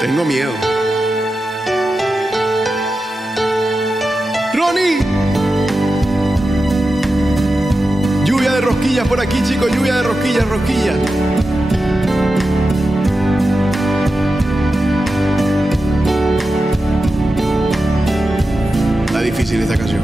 Tengo miedo. Ronnie. Lluvia de rosquillas por aquí, chicos. Lluvia de rosquillas, rosquillas. Está difícil esta canción.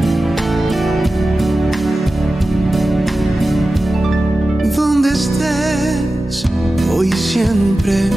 Donde estés, hoy y siempre,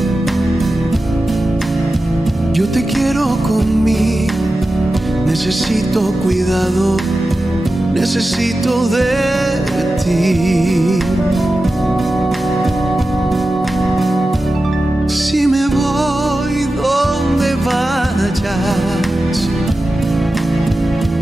yo te quiero conmigo. Necesito cuidado, necesito de ti. Si me voy donde vayas,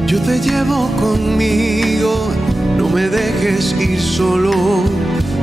yo te llevo conmigo, no me dejes ir solo,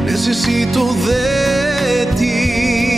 necesito de ti.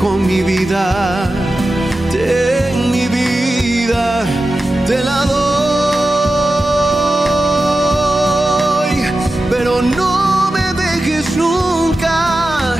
Con mi vida, ten mi vida, te la doy pero no me dejes nunca,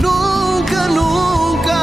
nunca, nunca.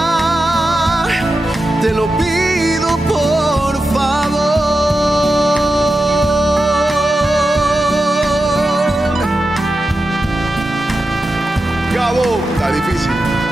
Te lo pido por favor. Gabo, está difícil.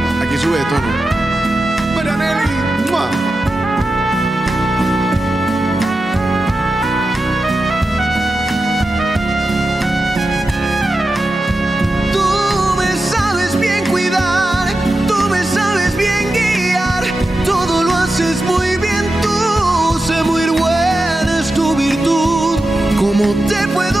Virtud, ¿cómo te puedo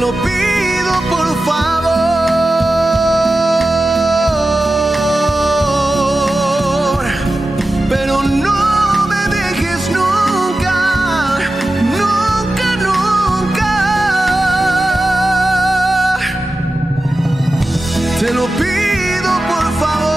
lo pido por favor. Pero no me dejes nunca, nunca, nunca. Te lo pido por favor.